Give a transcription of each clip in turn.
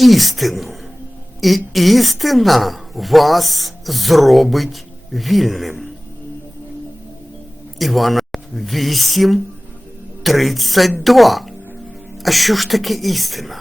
істину. І істина вас зробить вільним. Івана 8, 32. А що ж таке істина?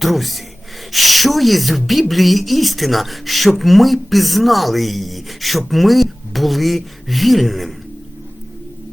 Друзі, що є в Біблії істина, щоб ми пізнали її, щоб ми були вільним?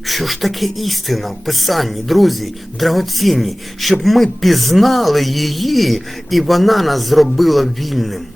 Що ж таке істина в Писанні, друзі, драгоцінні, щоб ми пізнали її, і вона нас зробила вільним.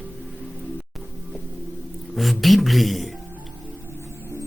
В Біблії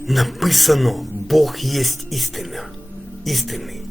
написано Бог єсть істина. Істинний.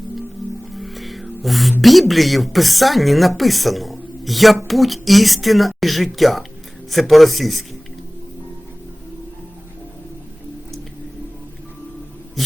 В Біблії, в Писанні написано Я путь, істина і життя. Це по-російськи.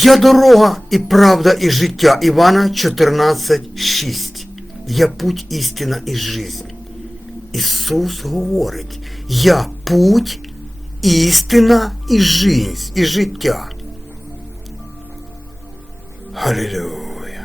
Я дорога і правда і життя. Івана 14.6. Я путь, істина і жизнь. Ісус говорить, я путь, істина і жизнь, і життя. Халілюя.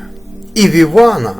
І в Івана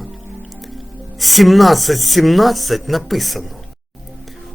17.17 написано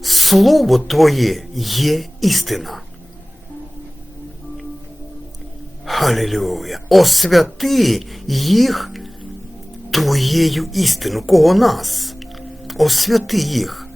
Слово Твоє є істина. Халілюя. Освяти їх Твоєю істину. Кого нас? Освяти їх.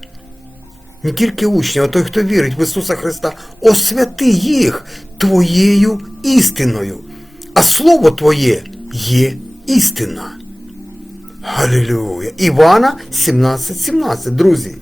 Не тільки учні, а той, хто вірить в Ісуса Христа, освяти їх Твоєю істиною. А Слово Твоє є істина. Халілюя. Івана 17.17, 17, друзі.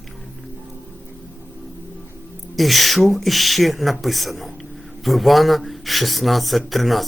І що іще написано? Івана 16.13.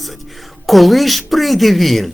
Коли ж прийде він,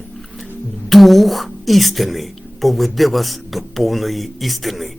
Дух істини поведе вас до повної істини.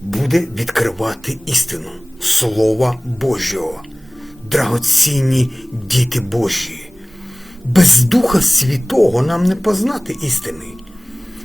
Буде відкривати істину Слова Божого, драгоцінні діти Божі. Без Духа Святого нам не познати істини.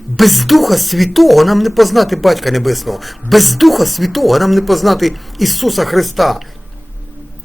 Без Духа Святого нам не познати Батька Небесного. Без Духа Святого нам не познати Ісуса Христа,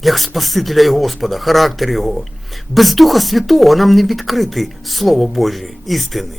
як Спасителя і Господа, характер Його. Без Духа Святого нам не відкрити Слово Боже істини.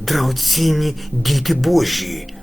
Драгоцінні діти Божі.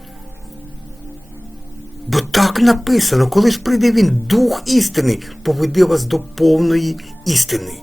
Бо так написано, коли ж прийде він, Дух істини, поведе вас до повної істини.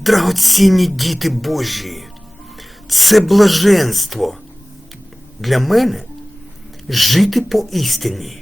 Драгоцінні діти Божі, це блаженство для мене жити по істині,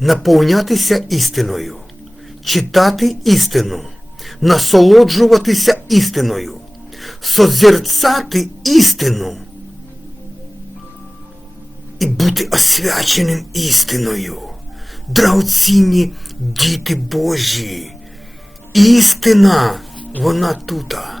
наповнятися істиною, читати істину, насолоджуватися істиною, созерцати істину і бути освяченим істиною. Драгоцінні діти Божі. Істина, вона тута.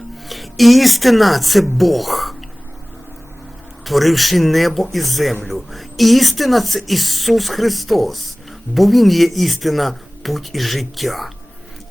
Істина це Бог, творивши небо і землю. Істина це Ісус Христос, бо Він є істина, путь і життя.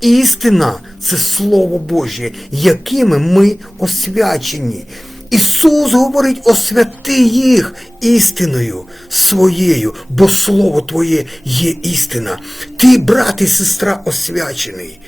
Істина це Слово Боже, якими ми освячені. Ісус говорить, освяти їх істиною своєю, бо Слово Твоє є істина. Ти, брат і сестра, освячений.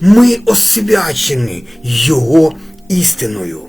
Ми освячені Його істиною.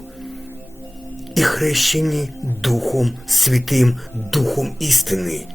І хрещені Духом Святим, Духом істини.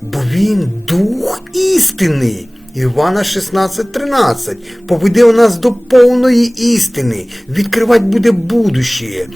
Бо Він Дух істини. Івана 16.13 поведе у нас до повної істини. Відкривати буде будущее.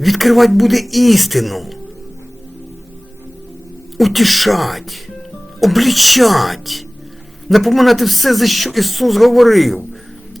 Відкривати буде істину. Утішать, облічать, напоминати все, за що Ісус говорив.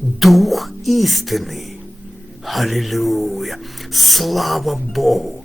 Дух істини. Халілюя! Слава Богу!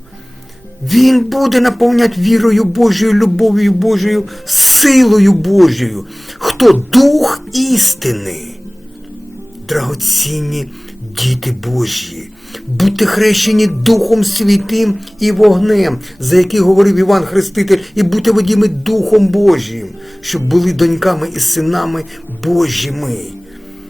Він буде наповняти вірою Божою, любов'ю Божою, силою Божою. Хто дух істини? Драгоцінні діти Божі, будьте хрещені Духом Святим і вогнем, за який говорив Іван Хреститель, і будьте водіми Духом Божим, щоб були доньками і синами Божими.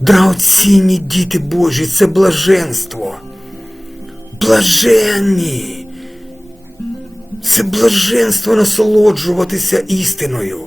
Драгоцінні діти Божі, це блаженство. Блаженні. Це блаженство насолоджуватися істиною,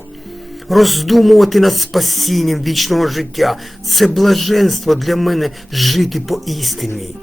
роздумувати над спасінням вічного життя. Це блаженство для мене жити по істині.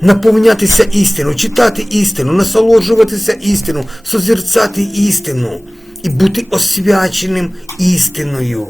наповнятися істину, читати істину, насолоджуватися істину, созерцати істину і бути освяченим істиною.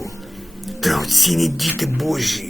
Драгоцінні діти Божі,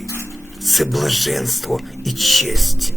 це блаженство і честь.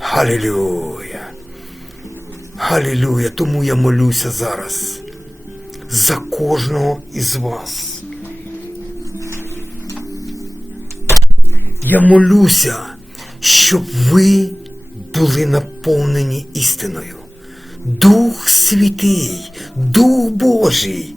Халілюя! Халілюя! Тому я молюся зараз за кожного із вас. Я молюся, щоб ви були наповнені істиною. Дух Святий, Дух Божий,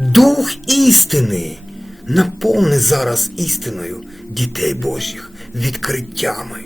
Дух істини наповни зараз істиною дітей Божих, відкриттями.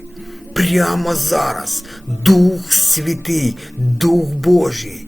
Прямо зараз Дух Святий, Дух Божий.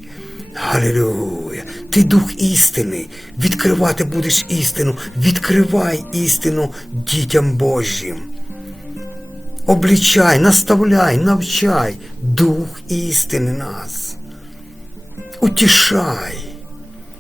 Галілюя! Ти дух істини. Відкривати будеш істину. Відкривай істину дітям Божим. Облічай, наставляй, навчай дух істини нас. Утішай,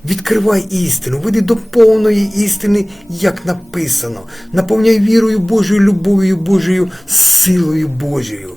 відкривай істину, веди до повної істини, як написано. Наповняй вірою Божою, любов'ю Божою, силою Божою.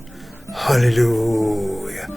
Халілюя!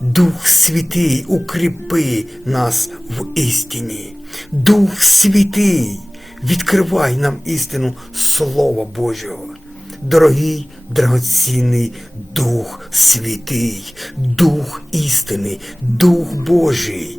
Дух Святий, укріпи нас в істині. Дух Святий, відкривай нам істину Слова Божого. Дорогий, драгоцінний Дух Святий, Дух істини, Дух Божий,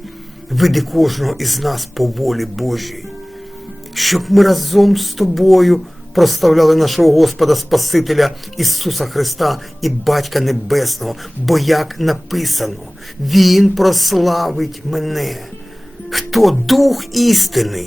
веди кожного із нас по волі Божій, щоб ми разом з тобою прославляли нашого Господа Спасителя Ісуса Христа і Батька Небесного, бо як написано, Він прославить мене. Хто Дух істини,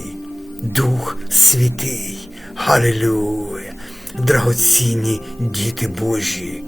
Дух Святий. Халілюя! Драгоцінні діти Божі.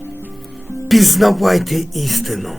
Пізнавайте істину,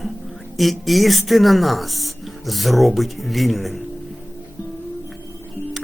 і істина нас зробить вільним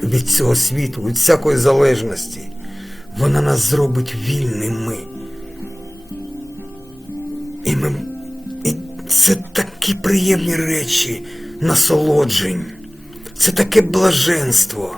від цього світу, від всякої залежності. Вона нас зробить вільними. І, ми, і це такі приємні речі насолоджень. Це таке блаженство.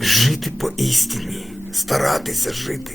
Жити по істині, старатися жити,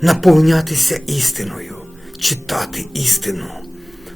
наповнятися істиною, читати істину,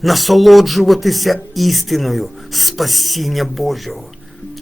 насолоджуватися істиною спасіння Божого,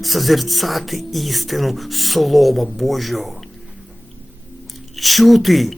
созерцати істину Слова Божого, чути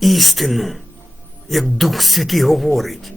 істину, як Дух Святий говорить,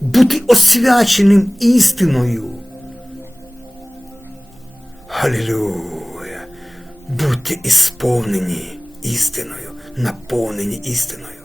бути освяченим істиною. Халілюя! Будьте ісповнені істиною, наповнені істиною,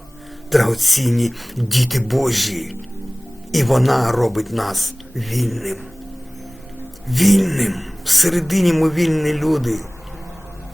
драгоцінні діти Божі, і вона робить нас вільним. Вільним. Всередині ми вільні люди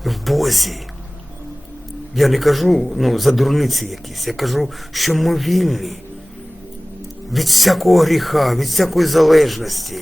в Бозі. Я не кажу ну, за дурниці якісь, я кажу, що ми вільні від всякого гріха, від всякої залежності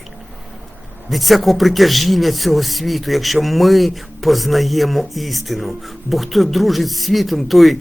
від всякого притяжіння цього світу, якщо ми познаємо істину. Бо хто дружить з світом, той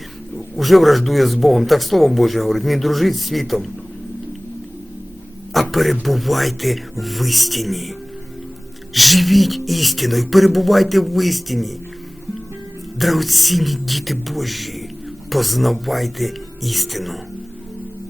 вже враждує з Богом. Так слово Боже говорить, він дружить з світом. А перебувайте в істині. Живіть істиною, перебувайте в істині. Драгоцінні діти Божі, познавайте істину.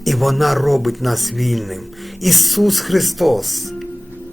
І вона робить нас вільним. Ісус Христос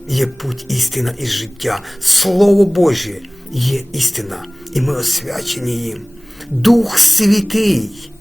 є путь, істина і життя. Слово Боже є істина, і ми освячені їм. Дух Святий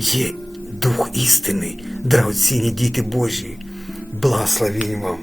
є дух істини, драгоцінні діти Божі. Благословінь вам.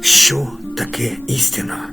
Що таке істина?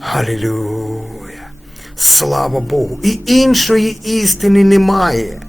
Халілюя! Слава Богу! І іншої істини немає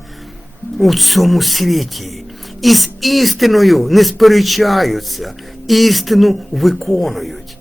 у цьому світі. І з істиною не сперечаються, істину виконують.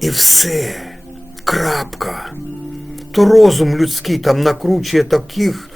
І все, крапка. То розум людський там накручує таких,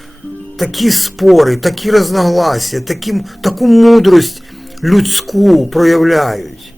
такі спори, такі розногласія, такі, таку мудрость людську проявляють.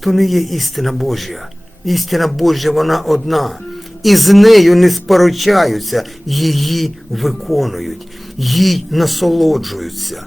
То не є істина Божа. Істина Божа вона одна. І з нею не сперечаються, її виконують, їй насолоджуються,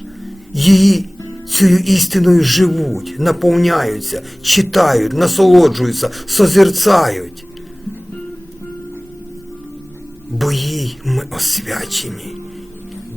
її цією істиною живуть, наповняються, читають, насолоджуються, созерцають. Бо їй ми освячені.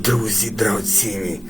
Друзі драгоцінні.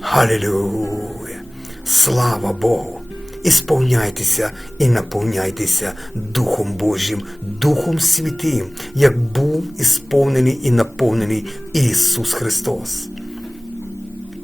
Халілюя! Слава Богу! І сповняйтеся і наповняйтеся Духом Божим, Духом Святим, як був ісповнений і наповнений Ісус Христос.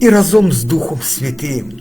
І разом з Духом Святим,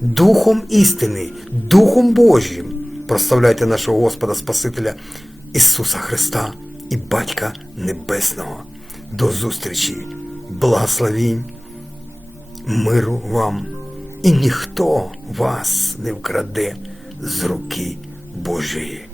Духом істини, Духом Божим прославляйте нашого Господа Спасителя Ісуса Христа і Батька Небесного. До зустрічі, благословінь, миру вам, і ніхто вас не вкраде з руки Божої.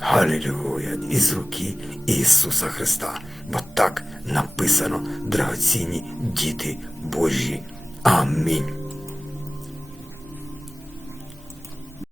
Галілюя! Із руки Ісуса Христа. Бо так написано, драгоцінні діти Божі. Амінь.